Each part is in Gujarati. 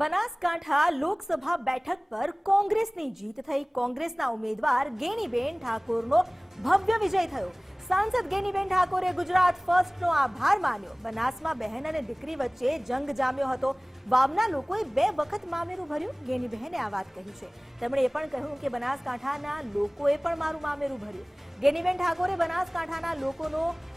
બનાસકાંઠા લોકસભા બેઠક પર કોંગ્રેસની જીત થઈ. કોંગ્રેસના ઉમેદવાર ગેનીબેન ઠાકોરનો ભવ્ય વિજય થયો. સાંસદ ગેનીબેન ઠાકોરે ગુજરાત ફર્સ્ટનો આભાર માન્યો. બનાસમાં બહેન અને દીકરી વચ્ચે જંગ જામ્યો હતો. વાવના લોકોએ બે વખત મામેરું ભર્યું. ગેનીબહેને આ વાત કહી છે. તેમણે એ પણ કહ્યું કે બનાસકાંઠાના લોકોએ પણ મારું મામેરું ભર્યું. ગેનીબેન ઠાકોરે બનાસકાંઠાના લોકોનો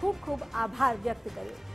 ખૂબ ખૂબ આભાર વ્યક્ત કર્યો.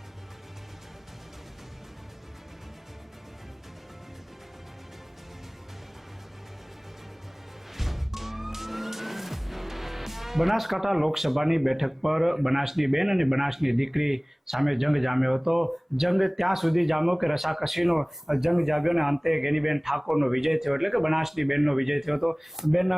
બનાસકાંઠા લોકસભાની બેઠક પર બનાસની બેન અને બનાસની દીકરી સામે જંગ જામ્યો હતો. જંગ ત્યાં સુધી જામ્યો કે રસાકસીનો જંગ જામ્યો અને અંતે ગેનીબેન ઠાકોરનો વિજય થયો એટલે કે બનાસની બેનનો વિજય થયો હતો. બેન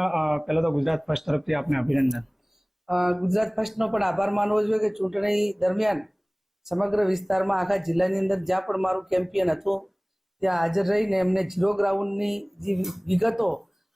પહેલાં તો ગુજરાત ફર્સ્ટ તરફથી આપને અભિનંદન. ગુજરાત ફર્સ્ટનો પણ આભાર માનવો જોઈએ કે ચૂંટણી દરમિયાન સમગ્ર વિસ્તારમાં આખા જિલ્લાની અંદર જ્યાં પણ મારું કેમ્પિયન હતું, ત્યાં હાજર રહીને એમને ઝીરો ગ્રાઉન્ડની જે વિગતો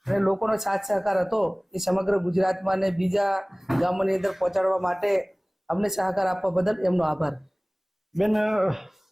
અને લોકોનો સાથ સહકાર હતો એ સમગ્ર ગુજરાતમાં અને બીજા ગામોની અંદર પહોંચાડવા માટે અમને સહકાર આપવા બદલ એમનો આભાર. બેન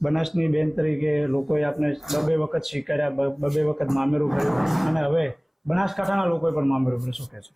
બનાસની બેન તરીકે લોકોએ આપને બબે વખત સ્વીકાર્યા બબે વખત મામેરું કર્યું અને હવે બનાસકાંઠાના લોકોએ પણ મામેરું કર્યું શું કહે છે?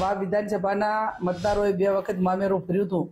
વા વિધાનસભાના મતદારોએ બે વખત મામેરું ફર્યું હતું.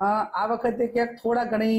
આ વખતે ક્યાંક થોડા ઘણી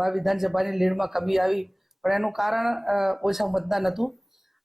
વા વિધાનસભાની લીડમાં કમી આવી પણ એનું કારણ ઓછા મતદાન હતું.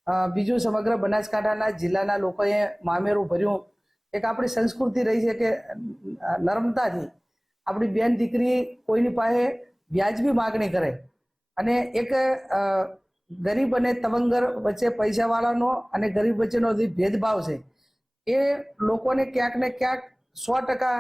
બીજું સમગ્ર બનાસકાંઠાના જિલ્લાના લોકોએ મામેરું ભર્યું. એક આપણી સંસ્કૃતિ રહી છે કે નરમતાથી. આપણી બેન દીકરી કોઈની પાસે વ્યાજબી માગણી કરે. અને એક ગરીબ અને તવંગર વચ્ચે પૈસાવાળાનો અને ગરીબ વચ્ચેનો જે ભેદભાવ છે, એ લોકોને ક્યાંક ને ક્યાંક સો ટકા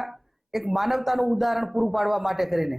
એક માનવતાનું ઉદાહરણ પૂરું પાડવા માટે કરીને.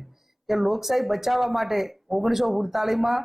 કે લોકશાહી બચાવવા માટે ઓગણીસો સુડતાલીસમાં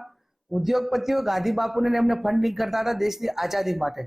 ઉદ્યોગપતિઓ ગાંધી બાપુને એમને ફંડિંગ કરતા હતા દેશની આઝાદી માટે.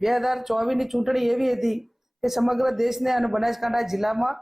બે હજાર ચોવીસની ચૂંટણી એવી હતી કે સમગ્ર દેશને અને બનાસકાંઠા જિલ્લામાં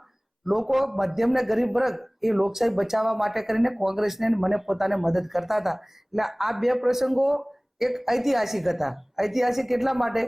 લોકો મધ્યમ ને ગરીબ વર્ગ એ લોકશાહી બચાવવા માટે કરીને કોંગ્રેસને મને પોતાને મદદ કરતા હતા. એટલે આ બે પ્રસંગો એક ઐતિહાસિક હતા. ઐતિહાસિક એટલા માટે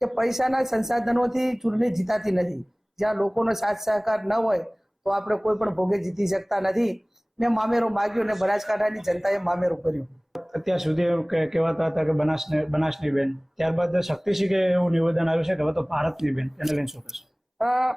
કે પૈસાના સંસાધનોથી ચૂંટણી જીતાતી નથી. જ્યાં લોકોનો સાથ સહકાર ન હોય તો આપણે કોઈ પણ ભોગે જીતી શકતા નથી. મેં મામેરો માગ્યો ને બનાસકાંઠાની જનતાએ મામેરો કર્યું. અત્યાર સુધી એવું કે- કહેવાતા હતા કે બનાસને બનાસની બેન. ત્યારબાદ શક્તિસિંહે એવું નિવેદન આવ્યું છે કે હવે તો ભારતની બેન, એને લઈને શું કહેશો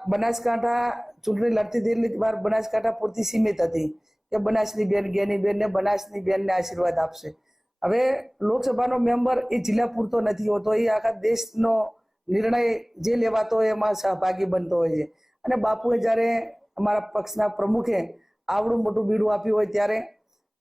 બનાસકાંઠા ચૂંટણી લડતી તેટલી વાર બનાસકાંઠા પૂરતી સીમિત હતી કે બનાસની બેન, ગેની બેન ને બનાસની બેનને આશીર્વાદ આપશે. હવે લોકસભાનો મેમ્બર એ જિલ્લા પૂરતો નથી હોતો, એ આખા દેશનો નિર્ણય જે લેવાતો હોય એમાં સહભાગી બનતો હોય છે. અને બાપુએ જ્યારે અમારા પક્ષના પ્રમુખે આવડું મોટું બીડું આપ્યું હોય ત્યારે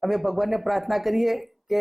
અમે ભગવાનને પ્રાર્થના કરીએ કે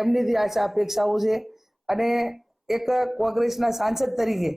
એમની જે આશા અપેક્ષાઓ છે અને એક કોંગ્રેસના સાંસદ તરીકે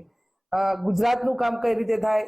ગુજરાતનું કામ કઈ રીતે થાય,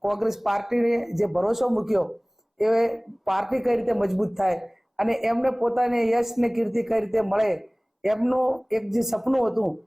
કોંગ્રેસ પાર્ટીને જે ભરોસો મૂક્યો, એ પાર્ટી કઈ રીતે મજબૂત થાય અને એમને પોતાને યશ ને કીર્તિ કઈ રીતે મળે, એમનું એક જે સપનું હતું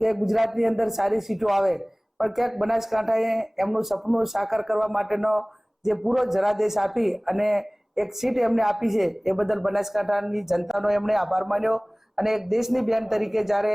કે ગુજરાતની અંદર સારી સીટો આવે, પણ ક્યાંક બનાસકાંઠાએ એમનું સપનું સાકાર કરવા માટેનો જે પૂરો જનાદેશ આપી અને એક સીટ એમને આપી છે એ બદલ બનાસકાંઠાની જનતાનો એમણે આભાર માન્યો અને એક દેશની બેન તરીકે જ્યારે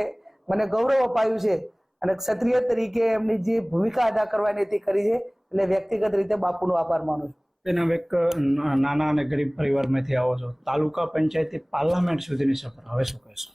મને ગૌરવ અપાયું છે અને ક્ષત્રિય તરીકે એમની જે ભૂમિકા અદા કરવાની હતી કરી છે એટલે વ્યક્તિગત રીતે બાપુનો આભાર માનું છું. તેના એક નાના અને ગરીબ પરિવારમાંથી આવો છો. તાલુકા પંચાયતથી પાર્લામેન્ટ સુધીની સફર હવે શું કહેશો?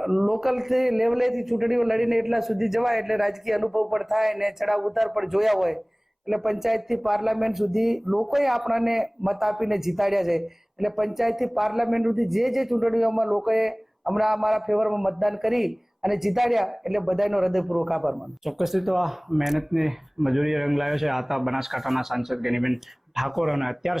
લોકલ લેવલેથી ચૂંટણીઓ લડીને એટલા સુધી જવાય એટલે રાજકીય અનુભવ પણ થાય ને ચડાવ ઉતાર પણ જોયા હોય. એટલે પંચાયતથી પાર્લામેન્ટ સુધી લોકોએ આપણાને મત આપીને જીતાડ્યા છે. એટલે પંચાયતથી પાર્લામેન્ટ સુધી જે જે ચૂંટણીઓમાં લોકોએ હમણાં અમારા ફેવરમાં મતદાન કરી અને જીતાડ્યા, એટલે બધાનો હૃદયપૂર્વક આભાર માનું ચોક્કસથી તો આ મહેનતની મજૂરી રંગ લાવ્યો છે. આ હતા બનાસકાંઠાના સાંસદ ગેનીબેન ઠાકોર અને અત્યાર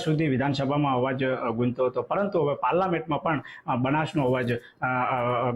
સુધી વિધાનસભામાં અવાજ ગુંજતો હતો. પરંતુ હવે પાર્લામેન્ટમાં પણ બનાસનો અવાજ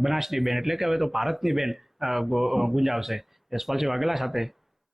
બનાસની બેન, એટલે કે હવે તો ભારતની બેન ગુંજાવશે. યશપાલસિંહ વાઘેલા સાથે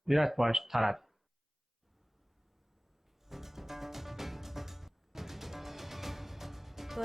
વિરાટ ફાસ્ટ થરાદ.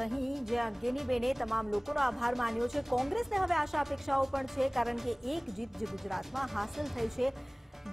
અહીં જે અંગેનીબેને તમામ લોકોનો આભાર માન્યો છે. કોંગ્રેસને હવે આશા અપેક્ષાઓ પણ છે, કારણ કે એક જીત જે ગુજરાતમાં હાંસલ થઈ છે.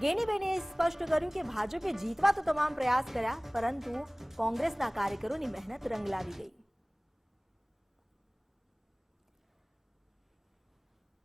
ગેનીબેને સ્પષ્ટ કર્યું કે ભાજપે જીતવા તો તમામ પ્રયાસ કર્યા, પરંતુ કોંગ્રેસના કાર્યકરોની મહેનત રંગ લાવી ગઈ.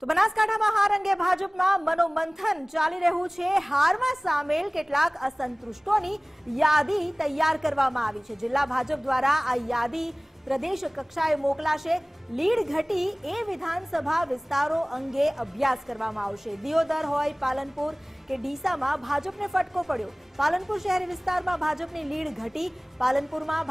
તો બનાસકાંઠામાં હાર અંગે ભાજપમાં મનોમંથન ચાલી રહ્યું છે. હારમાં સામેલ કેટલાક અસંતુષ્ટોની યાદી તૈયાર કરવામાં આવી છે. જિલ્લા ભાજપ દ્વારા આ યાદી પ્રદેશ કક્ષાએ મોકલાશે. લીડ ઘટી એ વિધાનસભા વિસ્તારો અંગે અભ્યાસ કરવામાં આવશે. દિયોદર હોય, પાલનપુર કે ડીસામાં ભાજપને ફટકો પડ્યો. પાલનપુર શહેરી વિસ્તારમાં ભાજપની લીડ ઘટી. પાલનપુરમાં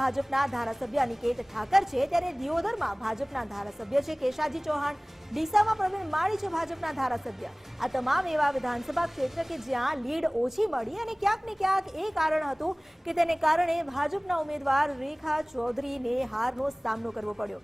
ભાજપના ધારાસભ્ય અનિકેત ઠાકર છે, ત્યારે દિયોદરમાં ભાજપના ધારાસભ્ય છે કેશાજી ચૌહાણ. ડીસામાં પ્રવીણ માળી છે ભાજપના ધારાસભ્ય. આ તમામ એવા વિધાનસભા ક્ષેત્ર કે જ્યાં લીડ ઓછી મળી અને ક્યાંક ને ક્યાંક એ કારણ હતું કે તેને કારણે ભાજપના ઉમેદવાર રેખા ચૌધરીને હારનો સામનો કરવો પડ્યો.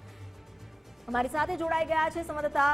અમારી સાથે જોડાઈ ગયા છે સંવાદદાતા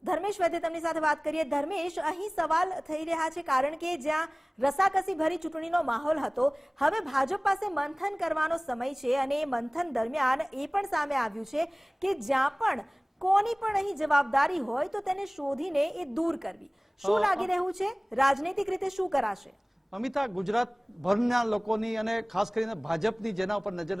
ધર્મેશ વૈદ્ય. તેમની સાથે વાત કરીએ. ધર્મેશ, અહીં સવાલ થઈ રહ્યા છે કારણ કે જ્યાં રસાકસી ભરી ચૂંટણીનો માહોલ હતો, હવે ભાજપ પાસે મંથન કરવાનો સમય છે અને એ મંથન દરમિયાન એ પણ સામે આવ્યું છે કે જ્યાં પણ કોની પણ અહીં જવાબદારી હોય તો તેને શોધીને એ દૂર કરવી. શું લાગી રહ્યું છે? રાજનૈતિક રીતે શું કરાશે? અમિતા ગુજરાત ભરના લોકોની અને ખાસ કરીને ભાજપની જેના ઉપર નજર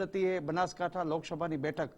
હતી એ બનાસકાંઠા લોકસભાની બેઠક.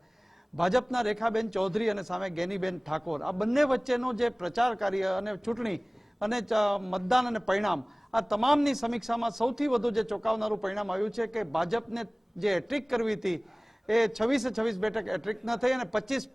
ભાજપના રેખાબેન ચૌધરી અને સામે ગેનીબેન ઠાકોર. આ બંને વચ્ચેનો જે પ્રચાર કાર્ય અને ચૂંટણી અને મતદાન અને પરિણામ આ તમામની સમીક્ષામાં સૌથી વધુ જે ચોંકાવનારું પરિણામ આવ્યું છે કે ભાજપને જે હેટ્રિક કરવી હતી એ છવ્વીસે છવ્વીસ બેઠક એટ્રિક ન થઈ અને પચીસ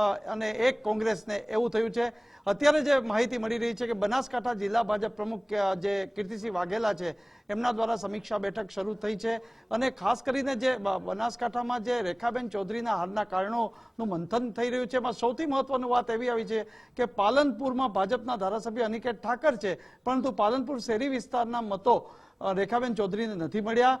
અને એક કોંગ્રેસને એવું થયું છે. અત્યારે જે માહિતી મળી રહી છે કે બનાસકાંઠા જિલ્લા ભાજપ પ્રમુખ જે કીર્તિસિંહ વાઘેલા છે, એમના દ્વારા સમીક્ષા બેઠક શરૂ થઈ છે અને ખાસ કરીને જે બનાસકાંઠામાં જે રેખાબેન ચૌધરીના હારના કારણોનું મંથન થઈ રહ્યું છે, એમાં સૌથી મહત્વની વાત એવી આવી છે કે પાલનપુરમાં ભાજપના ધારાસભ્ય અનિકેત ઠાકર છે, પરંતુ પાલનપુર શહેરી વિસ્તારના મતો રેખાબેન ચૌધરીને નથી મળ્યા.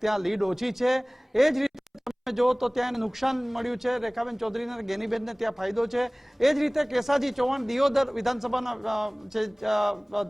ત્યાં લીડ ઓછી છે. એ જ રીતે જો તો ત્યાં એને નુકસાન મળ્યું છે. રેખાબેન ચૌધરીને અને ગેનીબેનને ત્યાં ફાયદો છે. એ જ રીતે કેસાજી ચૌહાણ દિયોદર વિધાનસભાના જે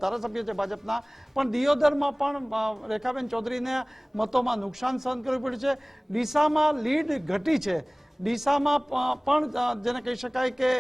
ધારાસભ્ય છે ભાજપના, પણ દિયોદરમાં પણ રેખાબેન ચૌધરીને મતોમાં નુકસાન સહન કરવું પડ્યું છે. ડીસામાં લીડ ઘટી છે. ડીસામાં પણ જેને કહી શકાય કે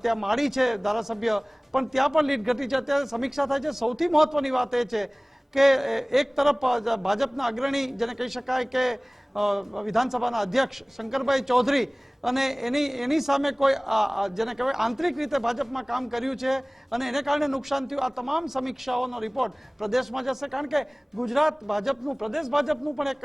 ત્યાં માળી છે ધારાસભ્ય, પણ ત્યાં પણ લીડ ઘટી છે. અત્યારે સમીક્ષા થાય છે. સૌથી મહત્વની વાત એ છે કે એક તરફ ભાજપના અગ્રણી જેને કહી શકાય કે વિધાનસભાના અધ્યક્ષ શંકરભાઈ ચૌધરી અને એની એની સામે કોઈ જેને કહેવાય આંતરિક રીતે ભાજપમાં કામ કર્યું છે અને એને કારણે નુકસાન થયું. આ તમામ સમીક્ષાઓનો રિપોર્ટ પ્રદેશમાં જશે. કારણ કે ગુજરાત ભાજપનું, પ્રદેશ ભાજપનું પણ એક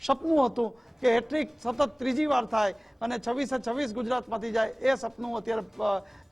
સપનું હતું કે હેટ્રિક સતત ત્રીજી વાર થાય અને છવ્વીસે છવ્વીસ ગુજરાતમાંથી જાય એ સપનું અત્યારે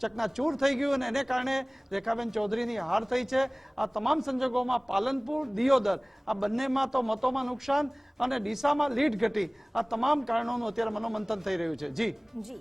ચકનાચૂર થઈ ગયું અને એને કારણે રેખાબેન ચૌધરીની હાર થઈ છે. આ તમામ સંજોગોમાં પાલનપુર, દિયોદર આ બંનેમાં તો મતોમાં નુકસાન અને ડીસામાં લીડ ઘટી. આ તમામ કારણોનું અત્યારે મનોમંથન થઈ રહ્યું છે. જી. જી.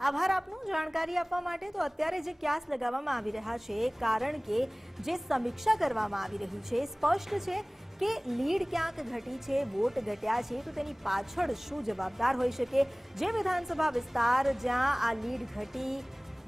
આભાર આપનો જાણકારી આપવા માટે તો અત્યારે જે ક્યાસ લગાવવામાં આવી રહ્યા છે, કારણ કે જે સમીક્ષા કરવામાં આવી રહી છે, સ્પષ્ટ છે કે લીડ ક્યાંક ઘટી છે, વોટ ઘટ્યા છે, તો તેની પાછળ શું જવાબદાર હોઈ શકે? જે વિધાનસભા વિસ્તાર જ્યાં આ લીડ ઘટી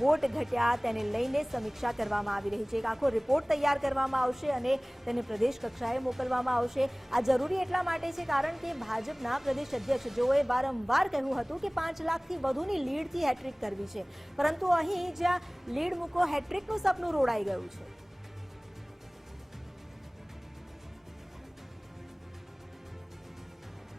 વોટ ઘટ્યા, તેને લઈને સમીક્ષા કરવામાં આવી રહી છે. એક આખો રિપોર્ટ તૈયાર કરવામાં આવશે અને તેને પ્રદેશ કક્ષાએ મોકલવામાં આવશે. આ જરૂરી એટલા માટે છે કારણ કે ભાજપના પ્રદેશ અધ્યક્ષ જેઓએ વારંવાર કહ્યું હતું કે પાંચ લાખથી વધુની લીડથી હેટ્રિક કરવી છે. પરંતુ અહીં જ્યાં લીડ મૂકો હેટ્રિકનું સપનું રોડાઈ ગયું છે.